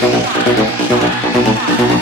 どこどこどこどこどこ?